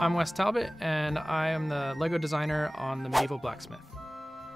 I'm Wes Talbot, and I am the Lego designer on the Medieval Blacksmith.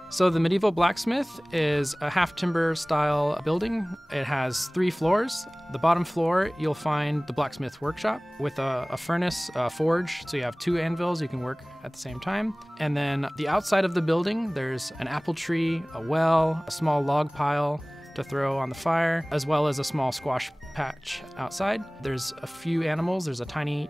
So, the Medieval Blacksmith is a half timber style building. It has three floors. The bottom floor, you'll find the blacksmith workshop with a, a, furnace, a forge, so you have two anvils you can work at the same time. And then the outside of the building, there's an apple tree, a well, a small log pile, to throw on the fire, as well as a small squash patch outside. There's a few animals. There's a tiny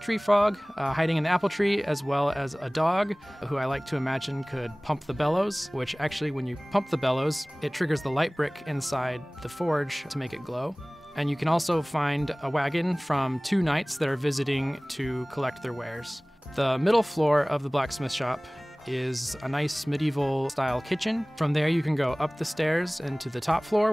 tree frog uh, hiding in the apple tree, as well as a dog who I like to imagine could pump the bellows, which actually, when you pump the bellows, it triggers the light brick inside the forge to make it glow. And you can also find a wagon from two knights that are visiting to collect their wares. The middle floor of the blacksmith shop is a nice medieval style kitchen. From there, you can go up the stairs into the top floor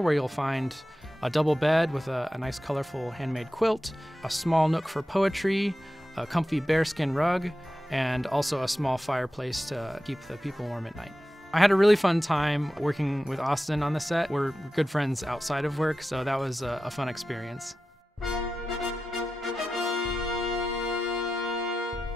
where you'll find a double bed with a, a nice colorful handmade quilt, a small nook for poetry, a comfy bearskin rug, and also a small fireplace to keep the people warm at night. I had a really fun time working with Austin on the set. We're good friends outside of work, so that was a, a fun experience.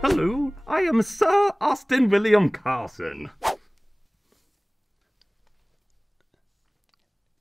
Hello, I am Sir Austin William Carlson.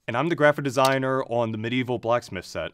And I'm the graphic designer on the Medieval Blacksmith set.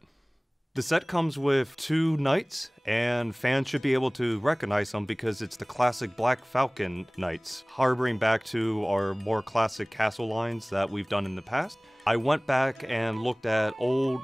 The set comes with two knights, and fans should be able to recognize them because it's the classic Black Falcon knights, harboring back to our more classic castle lines that we've done in the past. I went back and looked at old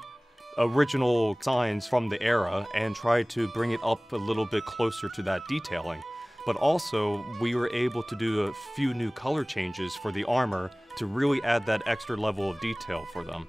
original signs from the era and tried to bring it up a little bit closer to that detailing. But also, we were able to do a few new color changes for the armor to really add that extra level of detail for them.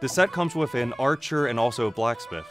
The set comes with an archer and also a blacksmith.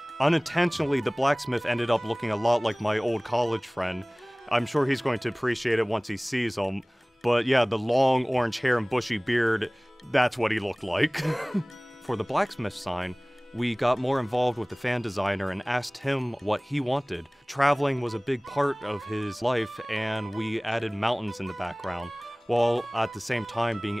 Unintentionally, the blacksmith ended up looking a lot like my old college friend. I'm sure he's going to appreciate it once he sees him. But yeah, the long orange hair and bushy beard, that's what he looked like. for the blacksmith sign, we got more involved with the fan designer and asked him what he wanted. Traveling was a big part of his life, and we added mountains in the background, while at the same time being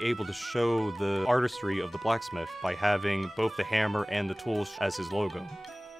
able to show the artistry of the blacksmith by having both the hammer and the tools as his logo.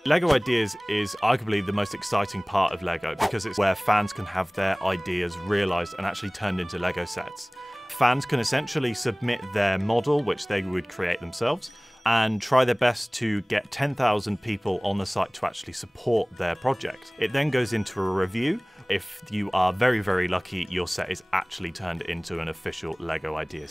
LEGO Ideas is arguably the most exciting part of LEGO because it's where fans can have their ideas realised and actually turned into LEGO sets. Fans can essentially submit their model, which they would create themselves, and try their best to get 10,000 people on the site to actually support their project. It then goes into a review. If you are very, very lucky, your set is actually turned into an official LEGO Ideas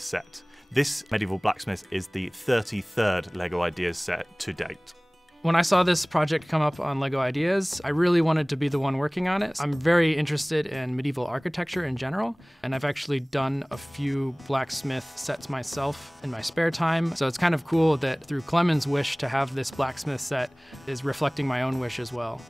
set. This Medieval Blacksmith is the 33rd LEGO Ideas set to date. When I saw this project come up on LEGO Ideas, I really wanted to be the one working on it. I'm very interested in medieval architecture in general, and I've actually done a few blacksmith sets myself in my spare time. So it's kind of cool that through Clemens' wish to have this blacksmith set is reflecting my own wish as well.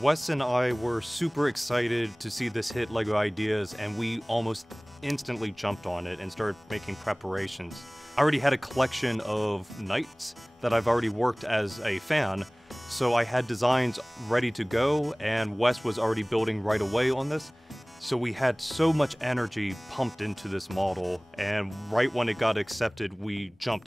Wes and I were super excited to see this hit LEGO Ideas, and we almost instantly jumped on it and started making preparations. I already had a collection of knights that I've already worked as a fan, so I had designs ready to go, and Wes was already building right away on this. So we had so much energy pumped into this model, and right when it got accepted, we jumped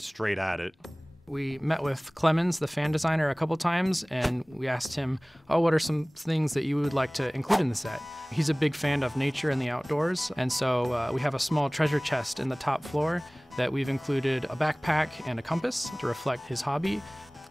straight at it. We met with Clemens, the fan designer, a couple times, and we asked him, Oh, what are some things that you would like to include in the set? He's a big fan of nature and the outdoors, and so uh, we have a small treasure chest in the top floor that we've included a backpack and a compass to reflect his hobby.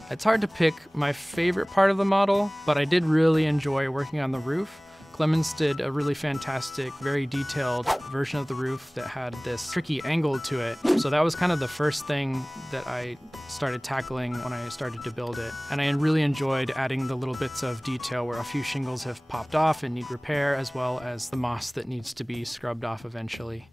It's hard to pick my favorite part of the model, but I did really enjoy working on the roof. Clemens did a really fantastic, very detailed version of the roof that had this tricky angle to it. So that was kind of the first thing that I started tackling when I started to build it. And I really enjoyed adding the little bits of detail where a few shingles have popped off and need repair, as well as the moss that needs to be scrubbed off eventually.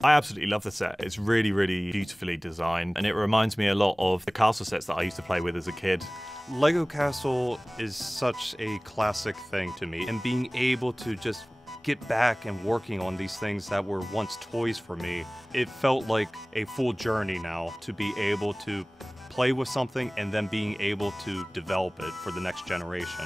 I absolutely love the set. It's really, really beautifully designed, and it reminds me a lot of the castle sets that I used to play with as a kid. Lego Castle is such a classic thing to me, and being able to just get back and working on these things that were once toys for me, it felt like a full journey now to be able to play with something and then being able to develop it for the next generation.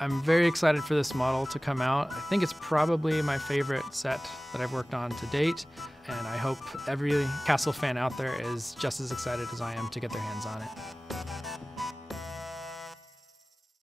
I'm very excited for this model to come out. I think it's probably my favorite set that I've worked on to date, and I hope every Castle fan out there is just as excited as I am to get their hands on it.